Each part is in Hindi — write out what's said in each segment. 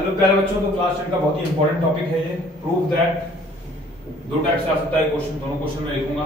हेलो प्यारे बच्चों तो क्लास टेन का बहुत ही इंपॉर्टेंट टॉपिक है ये. प्रूव दैट दो टाइप से आ सकता है क्वेश्चन दोनों क्वेश्चन में लिखूँगा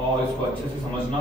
और इसको अच्छे से समझना.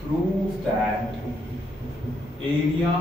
Prove that area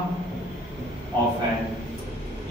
of an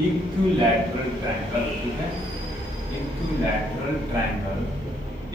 equilateral triangle ठीक है? Equilateral triangle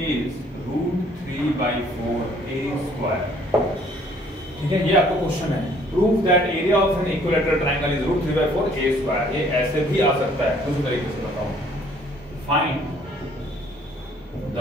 is root three by four a square ठीक है, ये आपका क्वेश्चन है। Prove that area of an equilateral triangle is root three by four a square ये ऐसे भी आ सकता है दूसरे तरीके से बताऊँ। Find the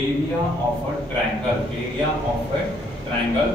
area of a triangle area of a triangle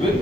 with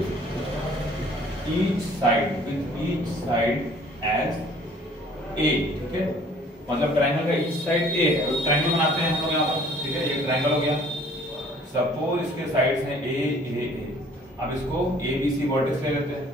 each side, with each side as a, ठीक है? मतलब ट्रायंगल का ईच साइड a है। ट्रायंगल बनाते हैं हम लोग यहाँ पर, ठीक है? ये ट्रायंगल हो गया। सपोज़ इसके साइड्स हैं a a a अब इसको ए बी सी वर्टेक्स ले लेते हैं।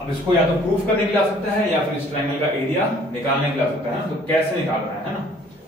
अब इसको या तो प्रूफ करने के लिए आ सकता है या फिर इस ट्रायंगल का एरिया निकालने के लिए आ सकता है तो कैसे निकालना है ना?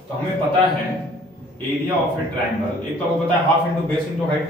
तो हमें पता है एरिया ऑफ़ ए ट्रायंगल एक तो आपको पता है half into base into height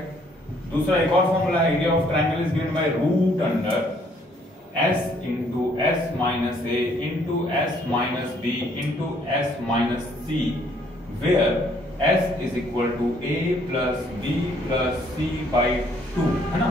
दूसरा एक और फॉर्मूला है area of triangle is given by root under s into s minus a into s minus b into s minus c, where s is equal to a plus b plus c by 2 है ना?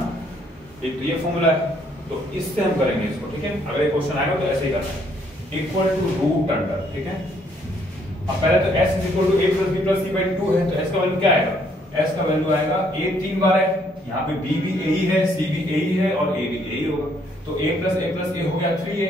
एक तो ये फॉर्मूला है तो इससे हम करेंगे इसको, ठीक है? अगर क्वेश्चन आएगा तो ऐसे ही करना इक्वल टू रूट अंडर ठीक है? अब पहले तो s is equal to a plus b plus c by 2 है तो s का वैल्यू क्या आएगा? S का वैल्यू आएगा a तीन बार है, यहाँ पे b भी a ही है, c भी a ही है और a भी a ही होगा। तो a plus a plus a हो गया 3a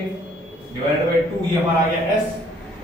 डिवाइडेड बाय 2 ये हमारा आ गया s,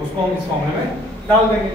उसको हम इस फॉर्मूले में डाल देंगे।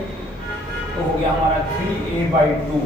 तो हो गया हमारा three a 3a by 2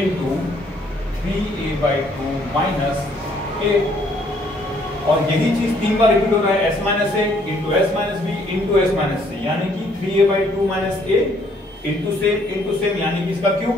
into 3a by 2 minus a और यही चीज़ तीन बार रिपीट हो रहा है, s minus a into s minus b into s minus c यानी कि three a by two minus a into same into same यानी कि इसका क्यूब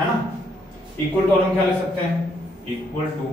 है ना? इक्वल टू हम क्या लिख सकते हैं? इक्वल टू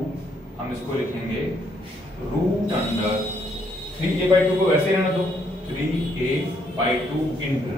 हम इसको लिखेंगे root under three a by two को वैसे रहना दो। Three a by two into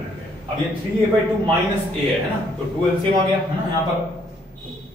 अब ये three a by two minus a है ना? तो टू एलसीएम आ गया, है ना? यहाँ पर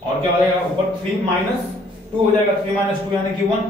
और क्या हो जाएगा? ऊपर थ्री माइनस टू हो जाएगा थ्री माइनस टू यानी कि वन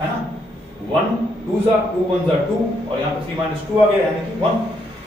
है ना? वन टू जा टू वन जा टू और यहाँ पर थ्री माइनस टू आ गया यानी कि वन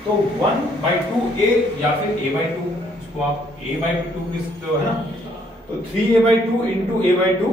तो वन बाई टू ए या फिर ए बाई टू इसको आप ए बाई टू हो, है ना? तो three a by two into a by two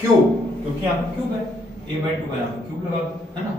cube क्योंकि यहाँ क्यूब है। ए बाई टू का यहाँ क्यूब लगा है ना?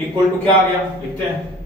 इक्वल टू क्या आ गया? लिखते हैं।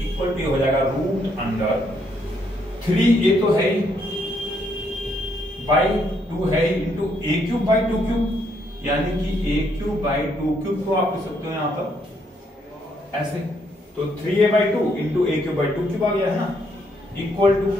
इक्वल टू हो जाएगा रूट अंडर थ्री ए तो है ही। बाई टू है into a cube by two cube यानी कि a cube by two cube को आप लिख सकते हो यहाँ पर। ऐसे। तो three a by two into a cube by two cube आ गया है ना? इक्वल टू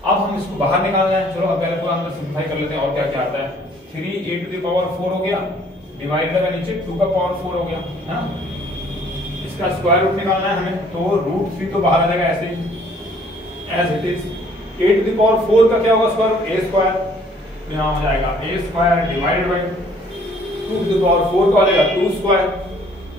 अब हम इसको बाहर निकालना है। चलो, अब पहले पूरा अंदर सिंप्लीफाई कर लेते हैं और क्या क्या आता है। Three a two power four हो गया। डिवाइड का नीचे टू का पावर फोर हो गया, है ना? इसका स्क्वायर रूट निकालना है हमें तो रूट थ्री तो बाहर आ जाएगा ऐसे ही as it is a two power four का क्या होगा स्क्वायर ए स्क्वायर यहाँ हो जाएगा a square divided by two two power four का हो जाएगा टू स्क्वायर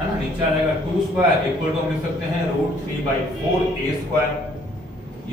है ना? नीचे आ जाएगा टू स्क्वायर इक्वल टू हम लिख सकते हैं root three by four a square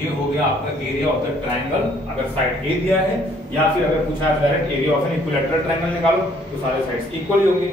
ये हो गया आपका एरिया ऑफ़ द ट्रायंगल अगर साइड ए दिया है, या फिर अगर पूछा है direct area of an equilateral triangle निकालो तो सारे साइड्स इक्वल ही होंगे।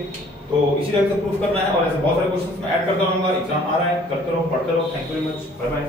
तो इसी तरह से प्रूफ करना है और ऐसे बहुत सारे क्वेश्चन मैं ऐड करता रहूँगा। एग्ज़ाम आ रहा है, करते रहो, पढ़ते रहो। Thank you very much bye bye